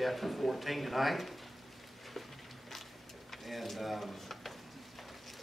chapter 14 tonight. And um,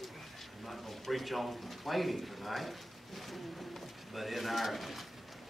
I'm not going to preach on complaining tonight, but in our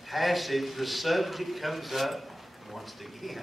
passage, the subject comes up once again.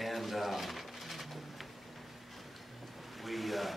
And um, we, uh,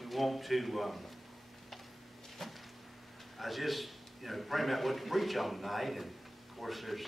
we want to, um, I just, you know, praying about what to preach on tonight, and of course, there's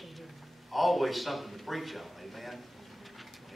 always something to preach on, amen?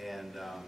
And, um,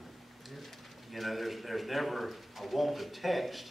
you know, there's, there's never a want to text,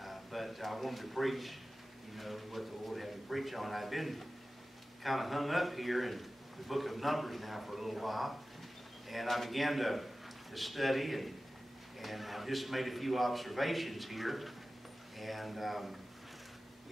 uh, but I wanted to preach, you know, what the Lord had me preach on. I've been kind of hung up here in the book of Numbers now for a little while, and I began to, to study, and, and I just made a few observations here, and, um,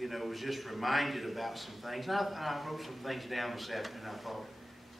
you know, was just reminded about some things. And I, I wrote some things down this afternoon I thought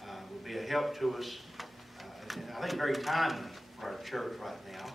uh, would be a help to us. Uh, and I think very timely for our church right now.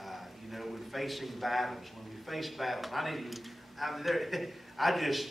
Uh, you know, we're facing battles. When we face battles, I need. I, there, I just,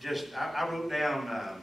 just, I, I wrote down um,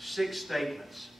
six statements,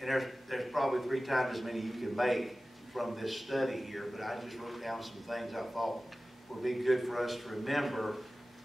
and there's there's probably three times as many you can make from this study here. But I just wrote down some things I thought would be good for us to remember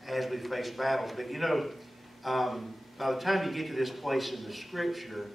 as we face battles. But you know, um, by the time you get to this place in the Scripture,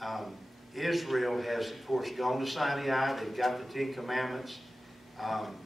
um, Israel has, of course, gone to Sinai. They've got the Ten Commandments. Um,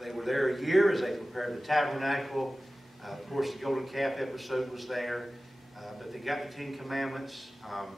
they were there a year as they prepared the tabernacle. Uh, of course, the golden calf episode was there. Uh, but they got the Ten Commandments. Um,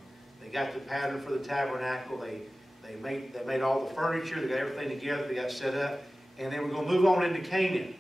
they got the pattern for the tabernacle. They, they, made, they made all the furniture. They got everything together. They got set up. And they were going to move on into Canaan.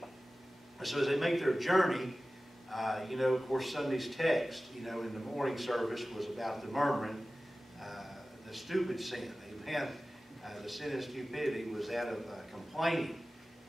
So as they make their journey, uh, you know, of course, Sunday's text, you know, in the morning service was about the murmuring, uh, the stupid sin. Amen. Uh, the sin of stupidity was that of uh, complaining.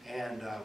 And um,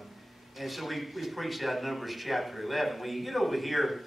and so we, we preached out Numbers chapter 11. When you get over here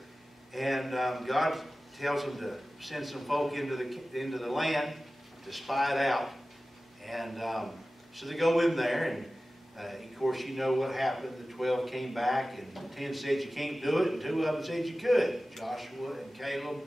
and um, God tells them to send some folk into the, into the land to spy it out. And um, so they go in there and uh, of course, you know what happened. The 12 came back, and 10 said you can't do it, and two of them said you could. Joshua and Caleb,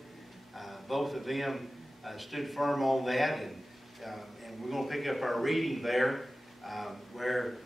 uh, both of them uh, stood firm on that. And, uh, and we're going to pick up our reading there, um, where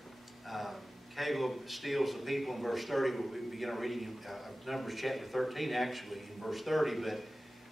um, Caleb steals the people in verse 30. We begin our reading in uh, Numbers chapter 13, actually, in verse 30. But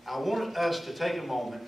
I want us to take a moment,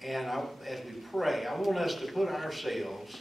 and I, as we pray, I want us to put ourselves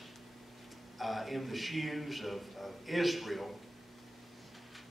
uh, in the shoes of, of, Israel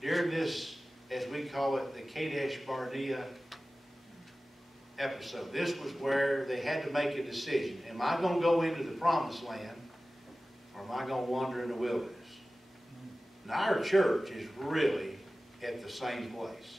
during this, as we call it, the Kadesh Barnea episode. This was where they had to make a decision. Am I going to go into the promised land or am I going to wander in the wilderness? Now, our church is really at the same place.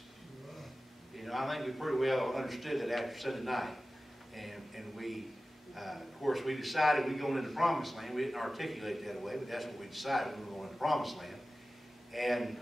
You know, I think we pretty well understood that after Sunday night. And, and we uh, of course, we decided we going into promised land. We didn't articulate that way, but that's what we decided we were going into promised land. And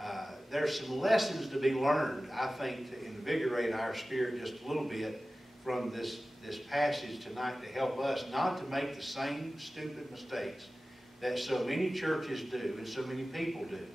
uh, there's some lessons to be learned, I think, to invigorate our spirit just a little bit from this, this passage tonight to help us not to make the same stupid mistakes that so many churches do and so many people do.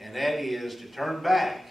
And that is to turn back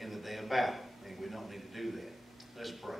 in the day of battle. And we don't need to do that. Let's pray.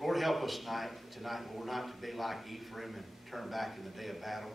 Lord, help us tonight, tonight, Lord, not to be like Ephraim and turn back in the day of battle.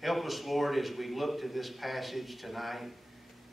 Help us, Lord, as we look to this passage tonight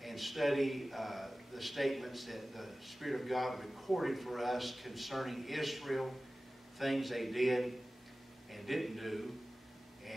and study uh, the statements that the Spirit of God recorded for us concerning Israel, things they did and didn't do,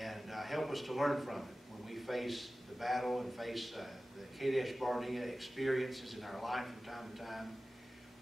and uh, help us to learn from it when we face the battle and face uh, the Kadesh Barnea experiences in our life from time to time.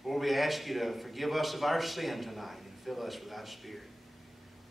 Lord, we ask you to forgive us of our sin tonight fill us with thy spirit.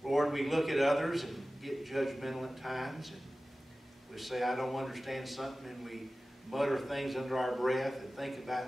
Lord, we look at others and get judgmental at times, and we say, I don't understand something, and we mutter things under our breath and think about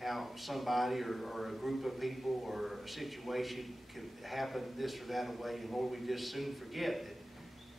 how somebody or, or a group of people or a situation could happen this or that way, and Lord, we just soon forget that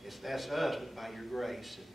it's that's us, but by your grace. And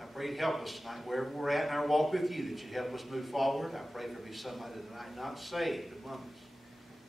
I pray to help us tonight, wherever we're at in our walk with you, that you help us move forward. I pray there be somebody tonight not saved among us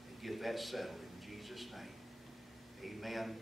and get that settled. Jesus' name. Amen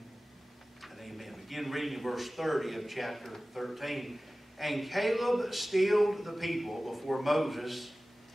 and amen. Begin reading verse 30 of chapter 13. And Caleb stilled the people before Moses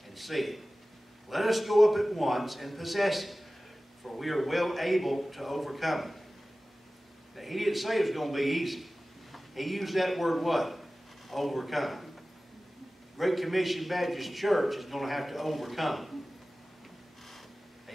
and said, Let us go up at once and possess it, for we are well able to overcome it. Now, he didn't say it was going to be easy. He used that word what? Overcome. Great Commission Baptist Church is going to have to overcome.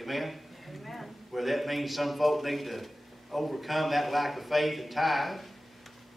Amen? Where that means some folk need to overcome that lack of faith and tithe,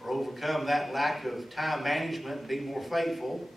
or overcome that lack of time management and be more faithful,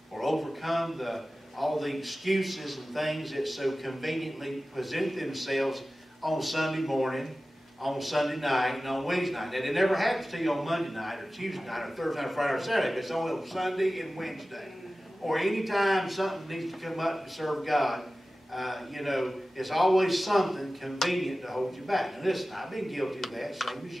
or overcome the, all the excuses and things that so conveniently present themselves on Sunday morning, on Sunday night, and on Wednesday night. Now, it never happens to you on Monday night, or Tuesday night, or Thursday night, or Friday, or Saturday, but it's only on Sunday and Wednesday. Or anytime something needs to come up to serve God, uh, you know, it's always something convenient to hold you back. Now listen, I've been guilty of that, same as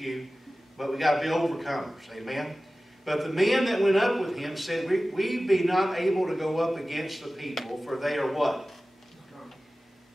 you, but we got to be overcomers, amen? But the men that went up with him said, we, we be not able to go up against the people, for they are what?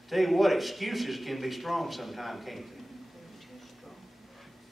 Tell you what, excuses can be strong sometimes, can't they?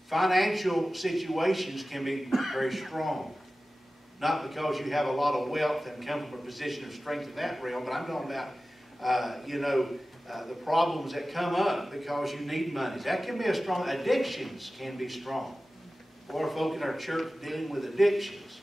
Financial situations can be very strong. Not because you have a lot of wealth and come from a position of strength in that realm, but I'm talking about, uh, you know, uh, the problems that come up because you need money. That can be a strong, addictions can be strong. Or folk in our church dealing with addictions.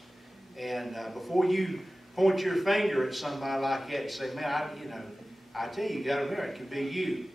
And uh, before you point your finger at somebody like that and say, man, I, you know, I tell you, you got to remember, it could be you.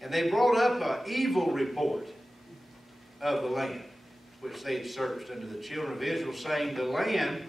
And they brought up an evil report of the land which they had searched unto the children of Israel, saying, The land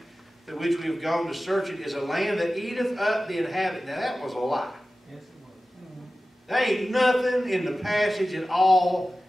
to which we have gone to search it is a land that eateth up the inhabitant. Now that was a lie. Yes, it was. Mm-hmm. There ain't nothing in the passage at all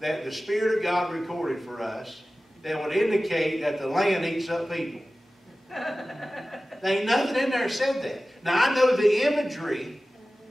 that the Spirit of God recorded for us that would indicate that the land eats up people. there ain't nothing in there said that. Now I know the imagery,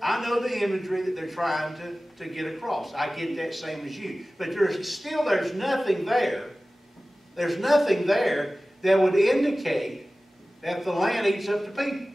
I know the imagery that they're trying to, to get across. I get that same as you. But there's still there's nothing there. There's nothing there that would indicate that the land eats up the people.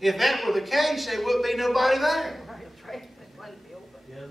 If that were the case, there wouldn't be nobody there. Right, right, that wouldn't be open. Yes.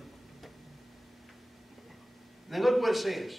Now look what it says.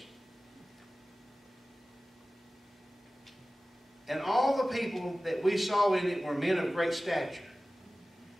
And all the people that we saw in it were men of great stature.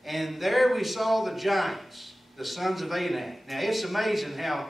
And there we saw the giants, the sons of Anak. Now it's amazing how,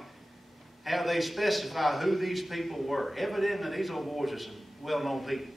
how they specify who these people were. Evidently these old boys are some well-known people.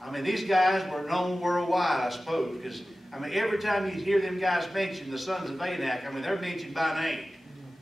I mean, these guys were known worldwide, I suppose, because, I mean, every time you hear them guys mention the sons of Anak, I mean, they're mentioned by name.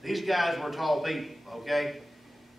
These guys were tall people, okay?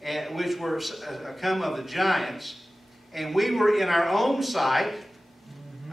And, which were uh, come of the giants. And we were in our own sight.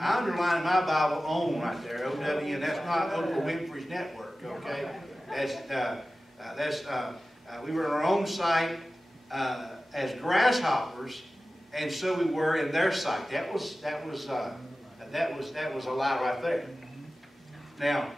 I underline my Bible own right there, O-W-N. That's not Oprah Winfrey's network, okay? That's, uh, uh, that's, uh, uh, we were in our own sight uh, as grasshoppers, and so we were in their sight. That was, that was, uh, that was, that was a lie right there. Now,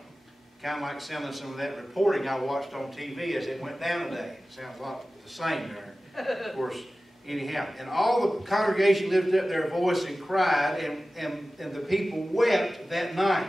kind of like of some of that reporting I watched on TV as it went down today. Sounds a lot the same there. Of course, anyhow. And all the congregation lifted up their voice and cried, and, and, and the people wept that night.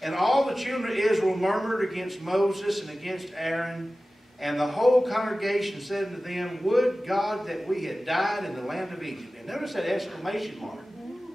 And all the children of Israel murmured against Moses and against Aaron. And the whole congregation said to them, Would God that we had died in the land of Egypt. And notice that exclamation mark.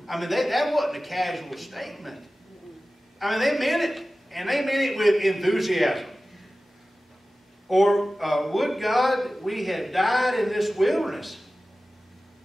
I mean, that, that wasn't a casual statement. I mean, they meant it. And they meant it with enthusiasm. Or, uh, would God we had died in this wilderness.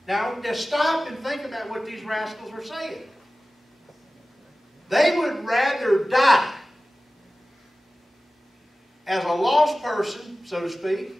Now, just stop and think about what these rascals were saying. They would rather die as a lost person, so to speak,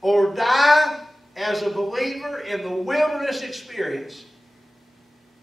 or die as a believer in the wilderness experience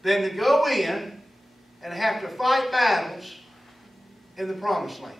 than to go in and have to fight battles in the promised land.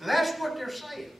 And that's what they're saying.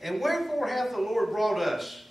And wherefore hath the Lord brought us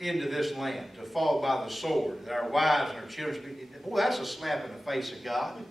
into this land to fall by the sword, that our wives and our children. Boy, that's a slap in the face of God.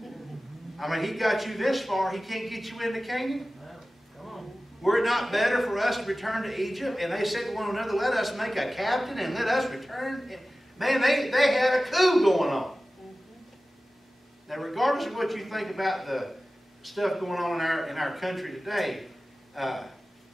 I mean, He got you this far, He can't get you into Canaan? Were it not better for us to return to Egypt? And they said to one another, Let us make a captain and let us return. Man, they, they had a coup going on. Now, regardless of what you think about the stuff going on in our, in our country today, uh,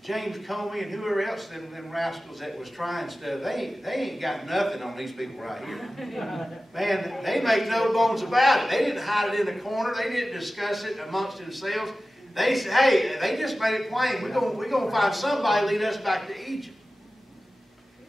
James Comey and whoever else, them, them rascals that was trying stuff, they, they ain't got nothing on these people right here. Man, they make no bones about it. They didn't hide it in the corner. They didn't discuss it amongst themselves. They said, hey, they just made it plain. We're going we're gonna find somebody lead us back to Egypt.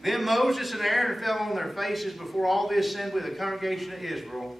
Then Moses and Aaron fell on their faces before all the assembly of the congregation of Israel,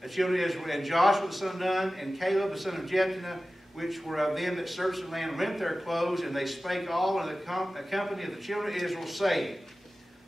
the children of Israel, and Joshua the son of Nun, and Caleb the son of Jephunneh, which were of them that searched the land, rent their clothes, and they spake all in the com- company of the children of Israel, saying,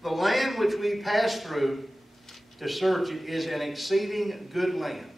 The land which we passed through to search it is an exceeding good land.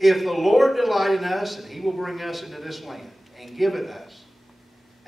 If the Lord delight in us, and he will bring us into this land, and give it us,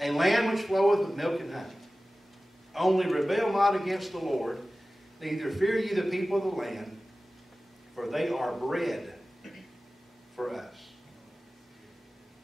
a land which floweth with milk and honey. Only rebel not against the Lord, neither fear ye the people of the land, for they are bread for us.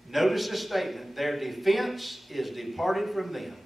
Notice the statement, their defense is departed from them,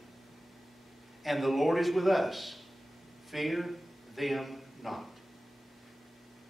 and the Lord is with us. Fear them not.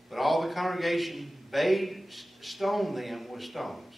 But all the congregation bade stone them with stones.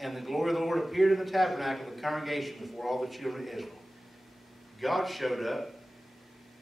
And the glory of the Lord appeared in the tabernacle of the congregation before all the children of Israel. God showed up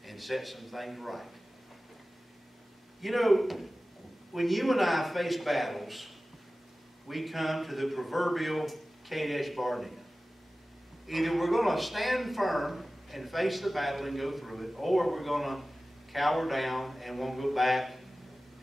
and set some things right. You know, when you and I face battles, we come to the proverbial Kadesh Barnea. Either we're going to stand firm and face the battle and go through it, or we're going to cower down and won't go back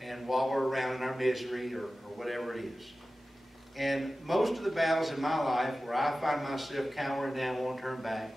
and wallow around in our misery or, or whatever it is. And most of the battles in my life where I find myself cowering down, won't turn back,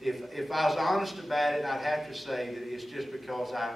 if, if I was honest about it, I'd have to say that it's just because I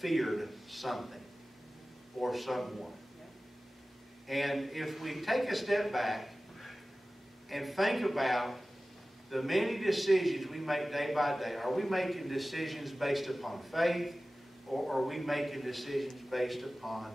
feared something or someone. And if we take a step back and think about the many decisions we make day by day, are we making decisions based upon faith or are we making decisions based upon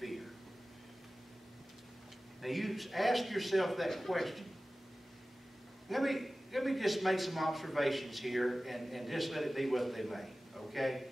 fear? Now you ask yourself that question. Let me, let me just make some observations here and, and just let it be what they may, okay?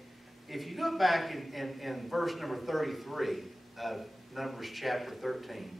If you go back in, in, in verse number 33 of Numbers chapter 13,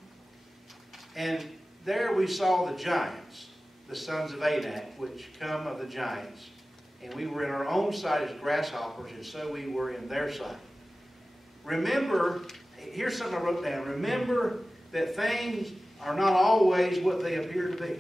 and there we saw the giants, the sons of Anak, which come of the giants. And we were in our own sight as grasshoppers, and so we were in their sight. Remember, here's something I wrote down. Remember that things are not always what they appear to be.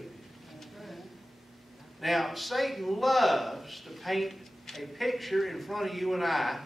Now, Satan loves to paint a picture in front of you and I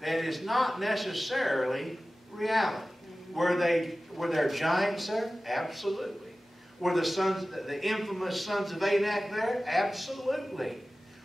that is not necessarily reality. Were they were there giants there? Absolutely. Were the sons, the infamous sons of Anak there? Absolutely.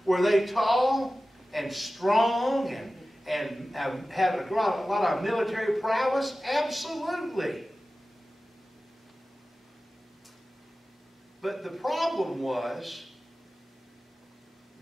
Were they tall and strong and, and had a lot, a lot of military prowess? Absolutely. But the problem was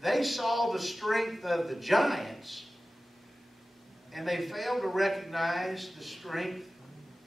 they saw the strength of the giants and they failed to recognize the strength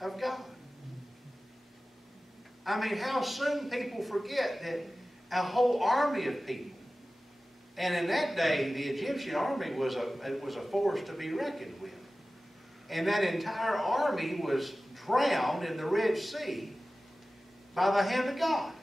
of God. I mean, how soon people forget that a whole army of people, and in that day, the Egyptian army was a, was a force to be reckoned with. And that entire army was drowned in the Red Sea by the hand of God.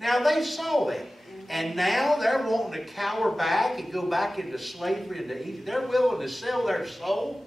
Now, they saw that. And now they're wanting to cower back and go back into slavery into Egypt. They're willing to sell their soul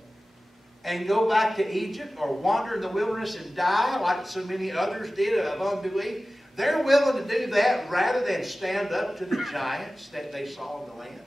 and go back to Egypt or wander in the wilderness and die like so many others did of unbelief. They're willing to do that rather than stand up to the giants that they saw in the land.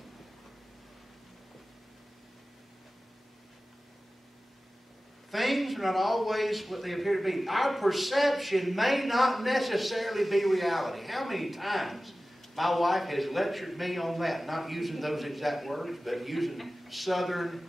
Things are not always what they appear to be. Our perception may not necessarily be reality. How many times my wife has lectured me on that, not using those exact words, but using southern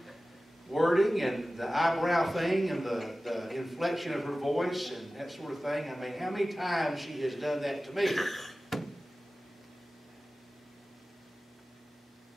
wording and the eyebrow thing and the, the inflection of her voice and that sort of thing. I mean, how many times she has done that to me?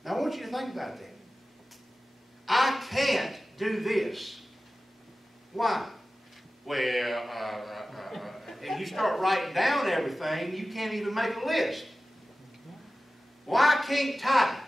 Now, I want you to think about that. I can't do this. Why? Well, uh, uh, uh, and you start writing down everything, you can't even make a list. Well, can't type.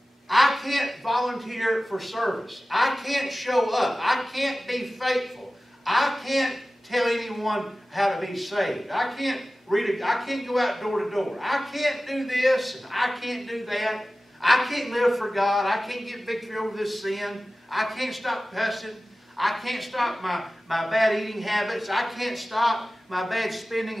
I can't volunteer for service. I can't show up. I can't be faithful. I can't tell anyone how to be saved. I can't read a, I can't go out door to door. I can't do this and I can't do that. I can't live for God. I can't get victory over this sin. I can't stop cussing. I can't stop my, my bad eating habits. I can't stop my bad spending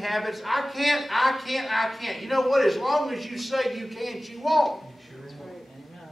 habits. I can't, I can't, I can't. You know what? As long as you say you can't, you won't. You sure That's will. right. Amen.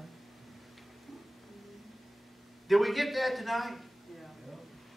Did we get that tonight? Yeah.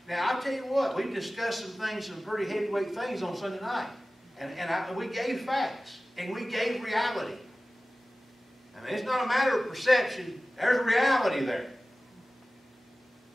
Now, I'll tell you what, we discussed some things, some pretty heavyweight things on Sunday night. And, and I, we gave facts, and we gave reality. I mean, it's not a matter of perception, there's reality there.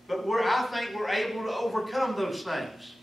But we're, I think we're able to overcome those things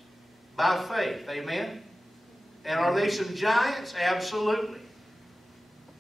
by faith, amen? And are they some giants? Absolutely.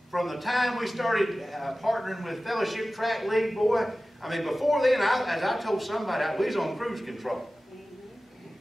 From the time we started uh, partnering with Fellowship Tract League, boy, I mean, before then, I, as I told somebody, I- we was on cruise control.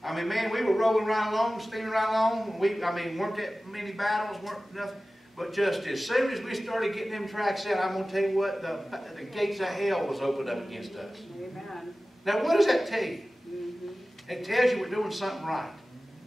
I mean, man, we were rolling right along, steaming right along. We, I mean, weren't that many battles, weren't nothing. But just as soon as we started getting them tracts out, I'm gonna tell you what, the, the gates of hell was opened up against us. Amen. Now, what does that tell you? Mm-hmm. It tells you we're doing something right.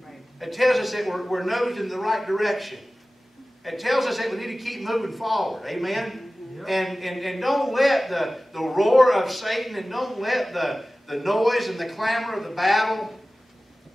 Right. It tells us that we're, we're nosed in the right direction. It tells us that we need to keep moving forward. Amen? And, and, and don't let the, the roar of Satan and don't let the, the noise and the clamor of the battle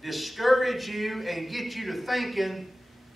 discourage you and get you to thinking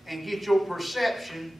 and get your perception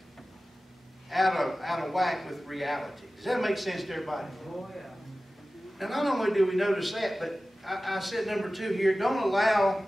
out of, out of whack with reality. Does that make sense to everybody? Oh, yeah. Now, not only do we notice that, but I, I said number two here, don't allow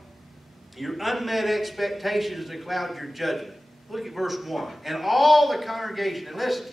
your unmet expectations to cloud your judgment. Look at verse 1. And all the congregation, and listen,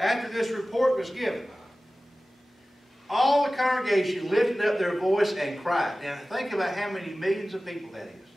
after this report was given, all the congregation lifted up their voice and cried. Now, think about how many millions of people that is.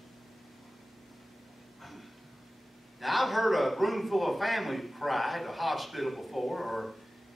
Now, I've heard a room full of family cry at a hospital before, or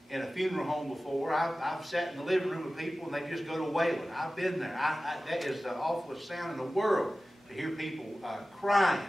in a funeral home before. I've, I've sat in the living room with people and they just go to wailing. I've been there. I, I, that is the awfulest sound in the world to hear people uh, crying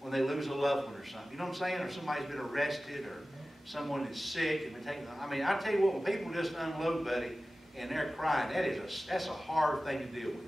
when they lose a loved one or something. You know what I'm saying? Or somebody's been arrested or someone is sick and been taken. I mean, I tell you what, when people just unload, buddy, and they're crying, that is a, that's a hard thing to deal with.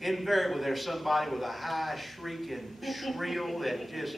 Invariably, there's somebody with a high shrieking shrill that just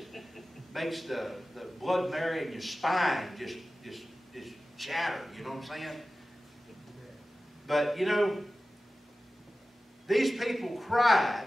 makes the, the blood marrow in your spine just, just, just chatter, you know what I'm saying? But, you know, these people cried,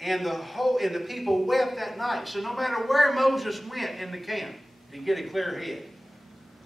and the whole, and the people wept that night. So no matter where Moses went in the camp to get a clear head,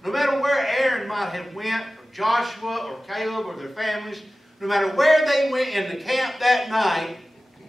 no matter where Aaron might have went, or Joshua, or Caleb, or their families, no matter where they went in the camp that night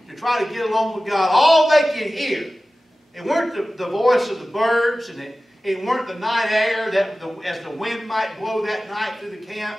to try to get along with God, all they could hear it weren't the, the voice of the birds, and it, it weren't the night air that the, as the wind might blow that night through the camp,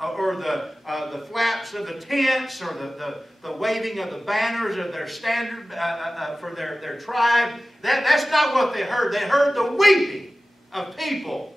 uh, or the, uh, the flaps of the tents, or the, the, the waving of the banners of their standard uh, uh, uh, for their, their tribe. That, that's not what they heard. They heard the weeping of people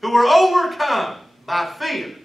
who were overcome by fear.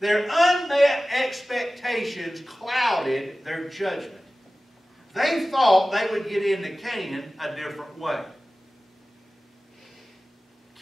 Their unmet expectations clouded their judgment. They thought they would get into Canaan a different way.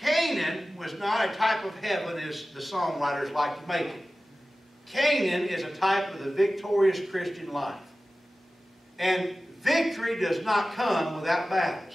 Canaan was not a type of heaven as the songwriters like to make it. Canaan is a type of the victorious Christian life. And victory does not come without battles.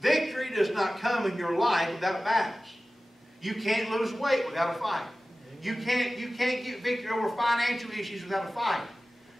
Victory does not come in your life without battles. You can't lose weight without a fight. You can't, you can't get victory over financial issues without a fight.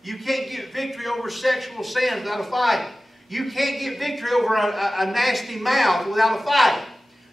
You can't get victory over sexual sins without a fight. You can't get victory over a, a, a nasty mouth without a fight.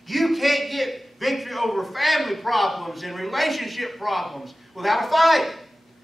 You can't get victory over family problems and relationship problems without a fight.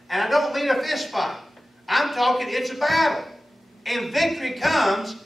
And I don't mean a fist fight. I'm talking it's a battle. And victory comes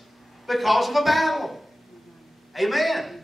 because of a battle. Amen.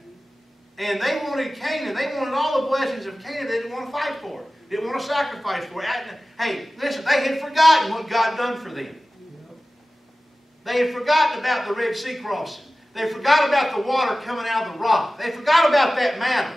And they wanted Canaan. They wanted all the blessings of Canaan. They didn't want to fight for it. Didn't want to sacrifice for it. Hey, listen, they had forgotten what God done for them. They had forgotten about the Red Sea crossing. They forgot about the water coming out of the rock. They forgot about that manna.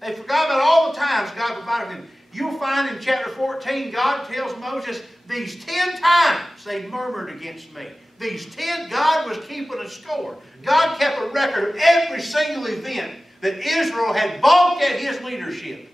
They forgot about all the times God provided them. You'll find in chapter 14, God tells Moses, these ten times they murmured against me. These ten, God was keeping a score. God kept a record of every single event that Israel had balked at his leadership.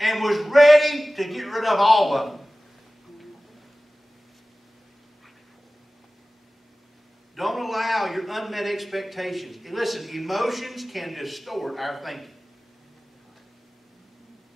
and was ready to get rid of all of them. Don't allow your unmet expectations. Listen, emotions can distort our thinking.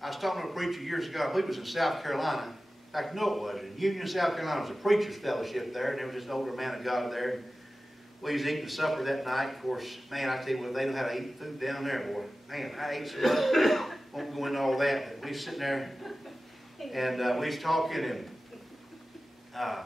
I was talking to a preacher years ago, I believe it was in South Carolina. In fact, no, it wasn't. In Union, South Carolina, was a preacher's fellowship there, and there was this older man of God there. We was eating supper that night. Of course, man, I tell you what, they know how to eat food down there, boy. Man, I ate some. Won't go into all that, but we was sitting there, and uh, we was talking, and uh,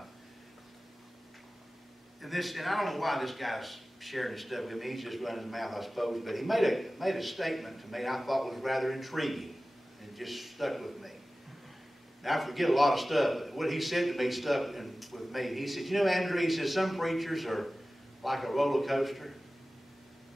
and this, and I don't know why this guy's sharing this stuff with me. He's just running his mouth, I suppose. But he made a made a statement to me I thought was rather intriguing, and just stuck with me. Now I forget a lot of stuff, but what he said to me stuck in, with me. He said, "You know, Andrew," he says, "some preachers are like a roller coaster.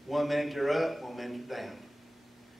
One minute they're up, one minute they're down."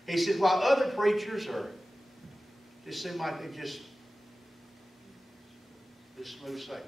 He said, "While other preachers are just seem like they just just smooth sailing."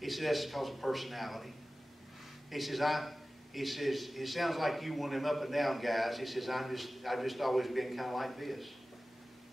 He said, that's because of personality. He says, I, he says, it sounds like you want him up and down, guys. He says, I'm just, I've just always been kind of like this.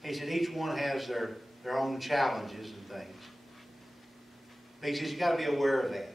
He said, each one has their, their own challenges and things. But he says, you got to be aware of that.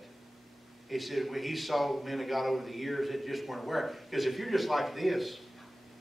He said, when he saw men of God over the years that just weren't aware. Because if you're just like this,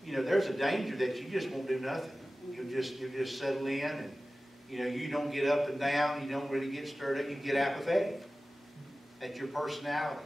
you know, there's a danger that you just won't do nothing. You'll just, you'll just settle in and, you know, you don't get up and down, you don't really get stirred up, you get apathetic. That's your personality.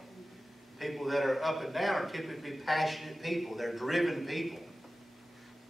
People that are up and down are typically passionate people. They're driven people.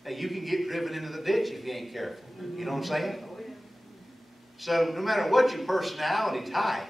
Now, you can get driven into the ditch if you ain't careful. You know what I'm mm-hmm. saying? Oh. So, no matter what your personality type,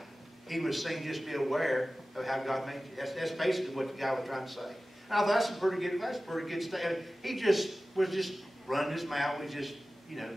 he was saying just be aware of how God made you. That's, that's basically what the guy was trying to say. Now that's a pretty good, that's a pretty good statement. He just was just running his mouth, was just, you know,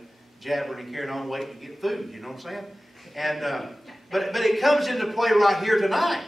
jabbering and carrying on waiting to get food, you know what I'm saying? And, uh, but, but it comes into play right here tonight.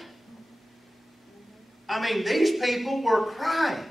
I mean, these people were crying.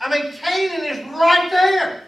I mean, Canaan is right there.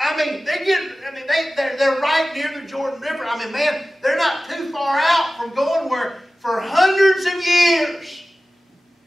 I mean, they get, I mean, they, they're, they're right near the Jordan River. I mean, man, they're not too far out from going where for hundreds of years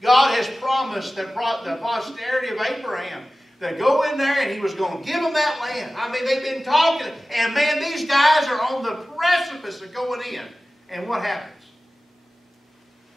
God has promised that brought the posterity of Abraham that go in there and he was going to give them that land. I mean, they've been talking, and man, these guys are on the precipice of going in. And what happens?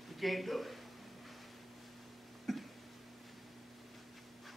You can't do it.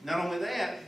Not only that,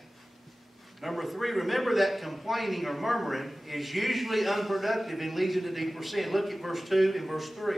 number three, remember that complaining or murmuring is usually unproductive and leads into deeper sin. Look at verse 2 and verse 3.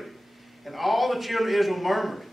And all the children of Israel murmured.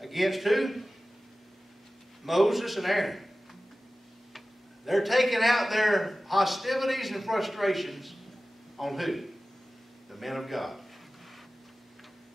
Against who? Moses and Aaron. They're taking out their hostilities and frustrations on who? The men of God.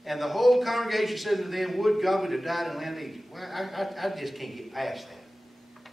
And the whole congregation said to them, Would God would have died in land of Egypt. Well, I, I, I just can't get past that.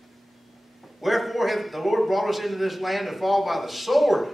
Wherefore hath the Lord brought us into this land to fall by the sword,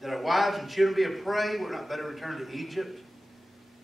that our wives and children be a prey? We're not better return to Egypt.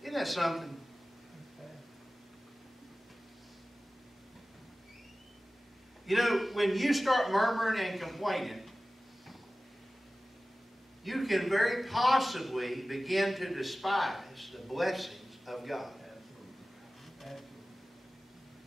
Isn't that something? You know, when you start murmuring and complaining, you can very possibly begin to despise the blessings of God.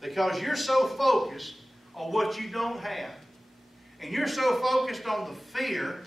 Because you're so focused on what you don't have, and you're so focused on the fear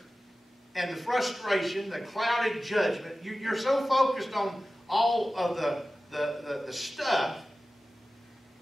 and the frustration, the clouded judgment, you, are so focused on all of the, the, the, the stuff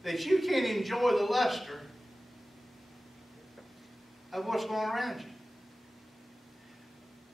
that you can't enjoy the luster of what's going around you.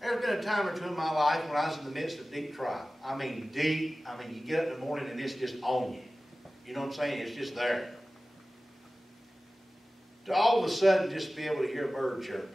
There's been a time or two in my life when I was in the midst of deep trial. I mean, deep. I mean, you get up in the morning and it's just on you. You know what I'm saying? It's just there. To all of a sudden just be able to hear a bird chirping.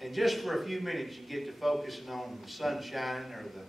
And just for a few minutes you get to focusing on the sunshine or the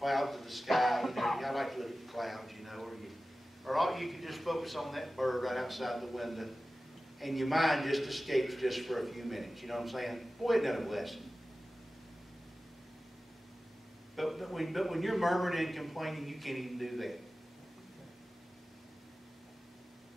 clouds of the sky. You know, I like to look at the clouds, you know, or you, or all, you can just focus on that bird right outside the window and your mind just escapes just for a few minutes. You know what I'm saying? Boy, isn't that a blessing. But, but, when, but when you're murmuring and complaining, you can't even do that.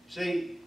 See,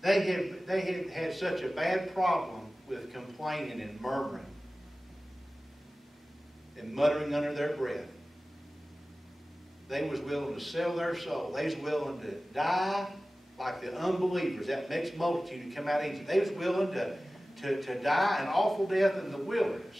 they had, they had had such a bad problem with complaining and murmuring and muttering under their breath. They was willing to sell their soul. They was willing to die like the unbelievers, that mixed multitude who come out of Egypt. They was willing to, to, to die an awful death in the wilderness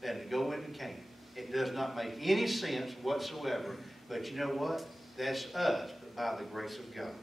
than to go into Canaan. It does not make any sense whatsoever. But you know what? That's us, but by the grace of God.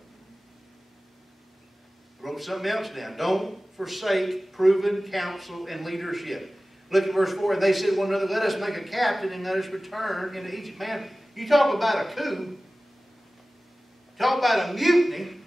Wrote something else down. Don't forsake proven counsel and leadership. Look at verse 4. And they said to one another, Let us make a captain and let us return into Egypt. Man, you talk about a coup. Talk about a mutiny.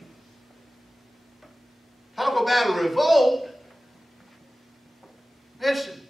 Talk about a revolt. Listen,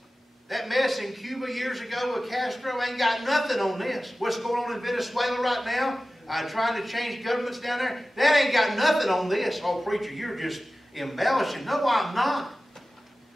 that mess in Cuba years ago with Castro ain't got nothing on this. What's going on in Venezuela right now? Uh, trying to change governments down there. That ain't got nothing on this. Oh, preacher, you're just embellishing. No, I'm not.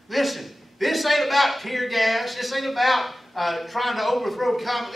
Listen, this ain't about tear gas. This ain't about uh, trying to overthrow com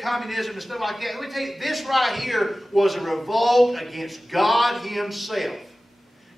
communism and stuff like that. Let me tell you, this right here was a revolt against God Himself.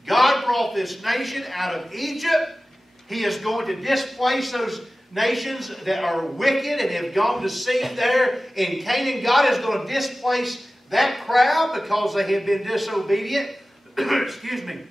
God brought this nation out of Egypt. He is going to displace those nations that are wicked and have gone to seed there in Canaan. God is going to displace that crowd because they have been disobedient. Excuse me.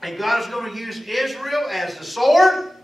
And God is going to use Israel as the sword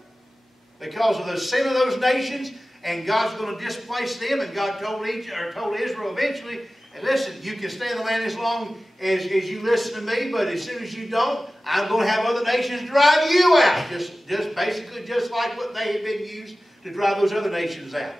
because of the sin of those nations. And God's going to displace them. And God told, Egypt, or told Israel eventually, and listen, you can stay in the land as long as, as you listen to me, but as soon as you don't, I'm going to have other nations drive you out. Just, just basically just like what they had been used to drive those other nations out.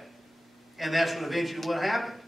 And that's what eventually what happened.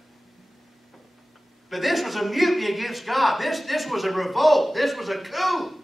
But this was a mutiny against God. This, this was a revolt. This was a coup.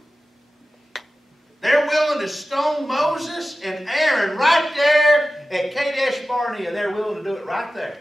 They're willing to stone Moses and Aaron right there at Kadesh Barnea. They're willing to do it right there.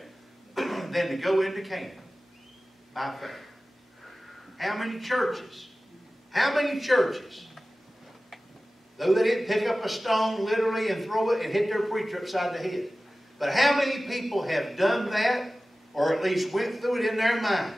than to go into Canaan by faith. How many churches? How many churches? Though they didn't pick up a stone literally and throw it and hit their preacher upside the head. But how many people have done that or at least went through it in their mind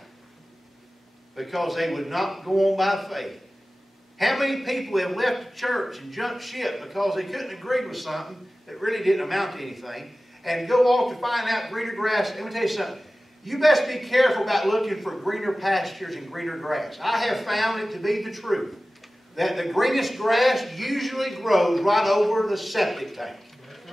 because they would not go on by faith? How many people have left the church and jumped ship because they couldn't agree with something that really didn't amount to anything and go off to find out greener grass? Let me tell you something. You best be careful about looking for greener pastures and greener grass. I have found it to be the truth that the greenest grass usually grows right over the septic tank.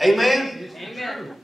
Amen? Amen.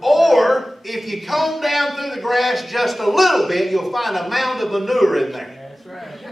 Or, if you comb down through the grass just a little bit, you'll find a mound of manure in there.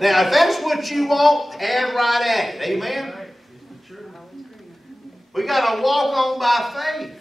Now, if that's what you want, have right at it. Amen? It's the truth. We got to walk on by faith.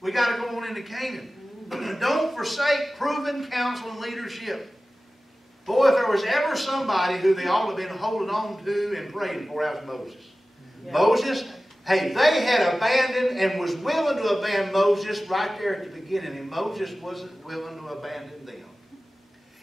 We got to go on into Canaan. Don't forsake proven counsel and leadership. Boy, if there was ever somebody who they ought to have been holding on to and praying for, that was Moses. Yeah. Moses, hey, they had abandoned and was willing to abandon Moses right there at the beginning, and Moses wasn't willing to abandon them.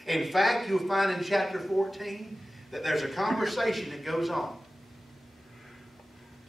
In fact, you'll find in chapter 14 that there's a conversation that goes on.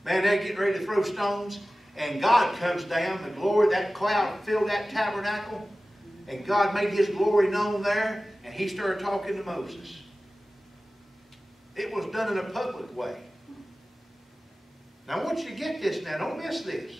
Man, they're getting ready to throw stones, and God comes down, the glory, that cloud filled that tabernacle, and God made His glory known there, and He started talking to Moses. It was done in a public way. Now I want you to get this now, don't miss this.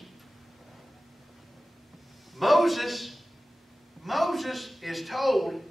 Moses, Moses is told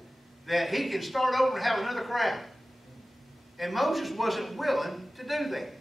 that he can start over and have another crowd. And Moses wasn't willing to do that.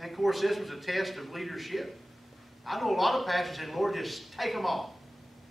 And of course, this was a test of leadership. I know a lot of pastors say, Lord, just take them all.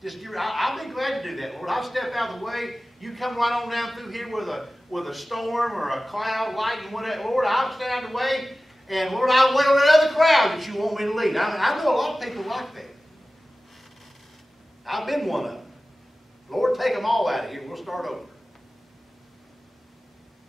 Just I, I'll be glad to do that, Lord. I'll step out of the way. You come right on down through here with a with a storm or a cloud, lightning, whatever. Lord, I'll stand out of the way. And Lord, I'll wait on that other crowd that you want me to lead. I, I know a lot of people like that. I've been one of them. Lord, take them all out of here. We'll start over.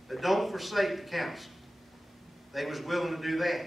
But don't forsake the counsel. They was willing to do that.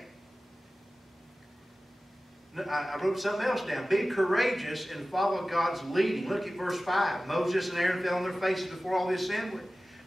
I wrote something else down. Be courageous and follow God's leading. Look at verse 5. Moses and Aaron fell on their faces before all the assembly.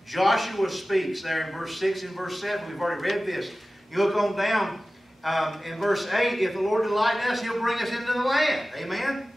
Joshua speaks there in verse 6 and verse 7. We've already read this. You look on down um, in verse 8. If the Lord delight in us, He'll bring us into the land. Amen?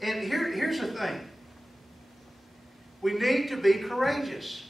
And here, here's the thing. We need to be courageous.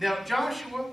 Now, Joshua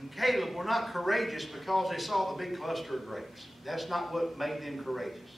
and Caleb were not courageous because they saw the big cluster of grapes. That's not what made them courageous.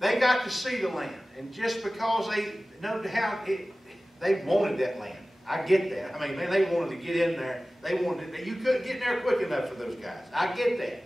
They got to see the land, and just because they know how it, they wanted that land. I get that. I mean, man, they wanted to get in there. They wanted to, you couldn't get in there quick enough for those guys. I get that.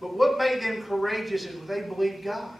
But what made them courageous is they believed God.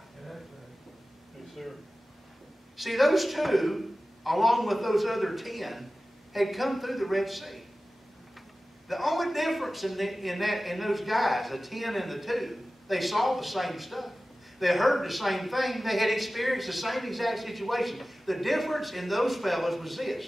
See, those two, along with those other ten, had come through the Red Sea. The only difference in, the, in that in those guys, the ten and the two, they saw the same stuff. They heard the same thing. They had experienced the same exact situation. The difference in those fellows was this: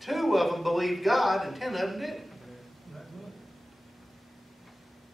two of them believed God, and ten of them didn't.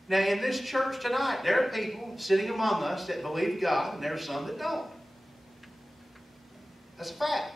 Now, in this church tonight, there are people sitting among us that believe God, and there are some that don't. That's a fact.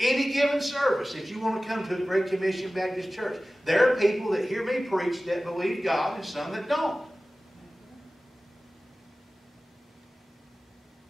Any given service, if you want to come to a Great Commission Baptist Church, there are people that hear me preach that believe God and some that don't.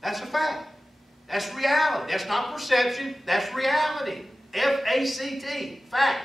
That's a fact. That's reality. That's not perception. That's reality. F-A-C-T. Fact.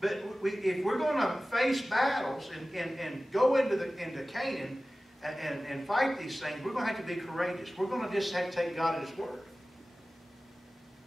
But we, if we're going to face battles and, and, and go into, the, into Canaan and, and, fight these things, we're going to have to be courageous. We're going to just have to take God at His word.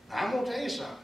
Now, I'm going to tell you something.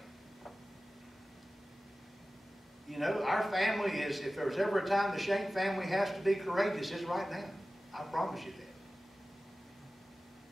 You know, our family is, if there was ever a time the Schank family has to be courageous, it's right now. I promise you that.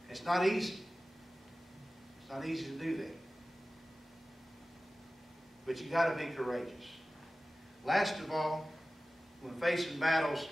It's not easy. It's not easy to do that. But you got to be courageous. Last of all, when facing battles,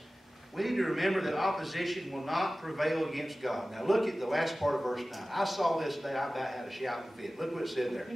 we need to remember that opposition will not prevail against God. Now look at the last part of verse 9. I saw this today, I about had a shouting fit. Look what it said there.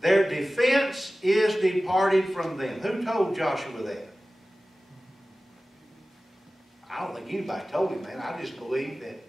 Their defense is departed from them. Who told Joshua that? I don't think anybody told him that. I just believe that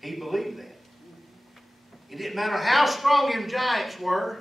he believed that. It didn't matter how strong them giants were.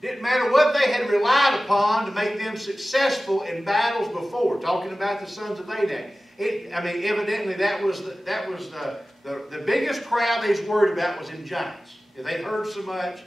Didn't matter what they had relied upon to make them successful in battles before. Talking about the sons of Anak. It, I mean, evidently that was the, that was the, the, the biggest crowd they was worried about was in giants. They heard so much.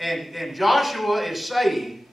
And, and Joshua is saying,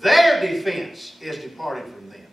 their defense is departed from them.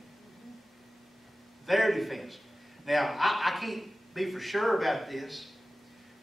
Their defense. Now, I, I can't be for sure about this,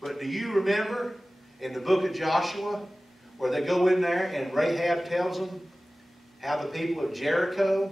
but do you remember in the book of Joshua where they go in there and Rahab tells them how the people of Jericho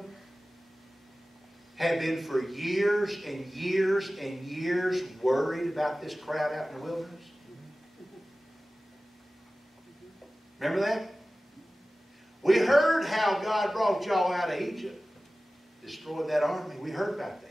had been for years and years and years worried about this crowd out in the wilderness? Remember that? We heard how God brought y'all out of Egypt, destroyed that army. We heard about that.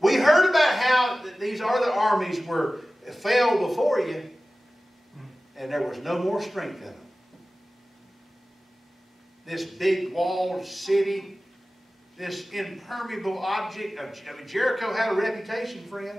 We heard about how these other armies were fell before you, and there was no more strength in them. This big walled city, this impermeable object of I mean, Jericho had a reputation, friend.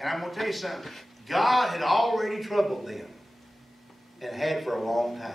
And I'm going to tell you something. God had already troubled them and had for a long time.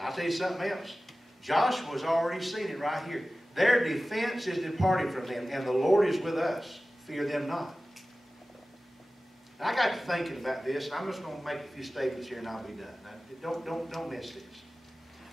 I'll tell you something else. Joshua's already seen it right here. Their defense is departed from them, and the Lord is with us. Fear them not. And I got to thinking about this, and I'm just going to make a few statements here and I'll be done. Now, don't, don't, don't miss this.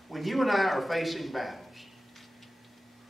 When you and I are facing battles,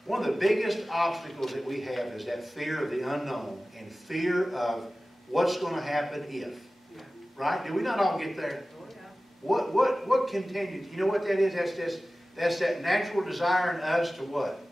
one of the biggest obstacles that we have is that fear of the unknown and fear of what's going to happen if. Yeah. Right? Do we not all get there? Oh, yeah. What, what, what continues? You know what that is? That's just, that's that natural desire in us to what?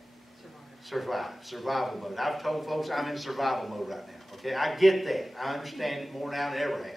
Survival. Survive. Survival mode. I've told folks I'm in survival mode right now. Okay, I get that. I understand it more now than I ever have.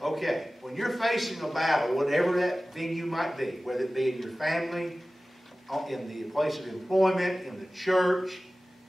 Okay, when you're facing a battle, whatever that venue might be, whether it be in your family, uh, in the place of employment, in the church,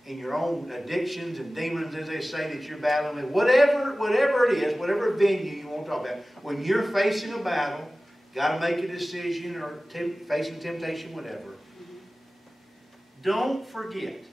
in your own addictions and demons, as they say, that you're battling with, whatever, whatever it is, whatever venue you want to talk about, when you're facing a battle, got to make a decision or facing temptation, whatever, don't forget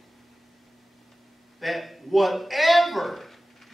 that whatever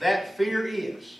that fear is,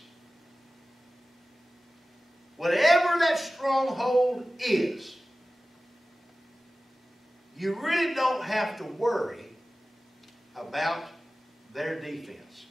whatever that stronghold is, you really don't have to worry about their defense.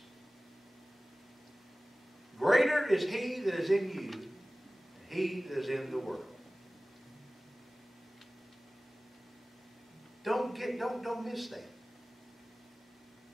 Greater is he that is in you than he that is in the world. Don't get, don't, don't miss that.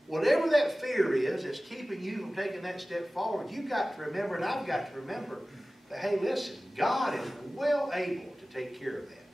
Whatever that fear is that's keeping you from taking that step forward, you've got to remember, and I've got to remember, that, hey, listen, God is well able to take care of that.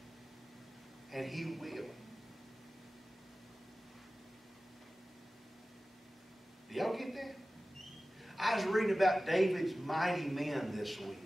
And He will. Do y'all get that? I was reading about David's mighty men this week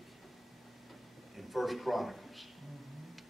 in First Chronicles. Mm-hmm.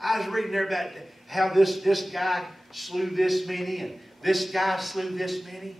I was reading there about how this, this guy slew this many and this guy slew this many.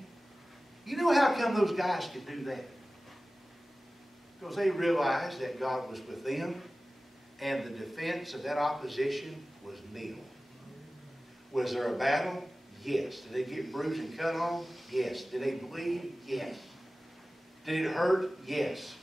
You know how come those guys could do that? Because they realized that God was with them and the defense of that opposition was nil. Was there a battle? Yes. Did they get bruised and cut on? Yes. Did they bleed? Yes. Did it hurt? Yes.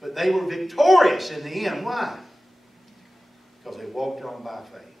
But they were victorious in the end. Why? Because they walked on by faith.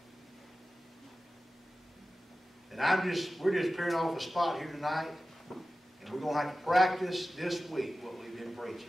And I'm just, we're just clearing off a spot here tonight, and we're going to have to practice this week what we've been preaching.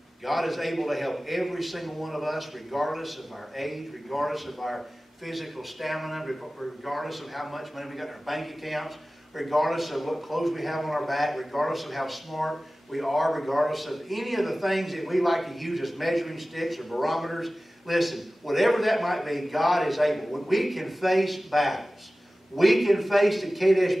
God is able to help every single one of us, regardless of our age, regardless of our physical stamina, regardless of how much money we got in our bank accounts, regardless of what clothes we have on our back, regardless of how smart we are, regardless of any of the things that we like to use as measuring sticks or barometers. Listen, whatever that might be, God is able. We can face battles, we can face the Kadesh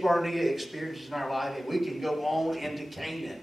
Barnea experiences in our life, and we can go on into Canaan.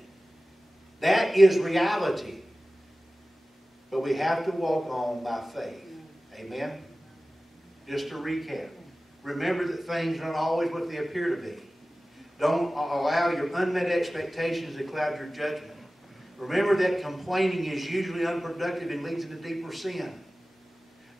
That is reality. But we have to walk on by faith. Amen? Just to recap. Remember that things are not always what they appear to be. Don't allow your unmet expectations to cloud your judgment. Remember that complaining is usually unproductive and leads into deeper sin.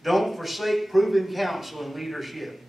Don't forsake proven counsel and leadership.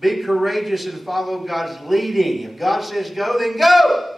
Be courageous and follow God's leading. If God says go, then go!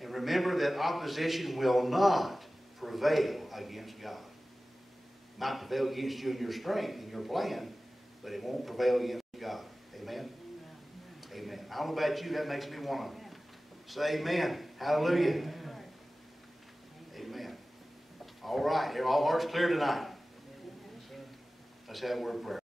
And remember that opposition will not prevail against God. Might prevail against you in your strength and your plan, but it won't prevail against God. Amen? Amen. I don't know about you, that makes me want to say amen. Hallelujah. Amen. All right, are all hearts clear tonight? Let's have a word of prayer.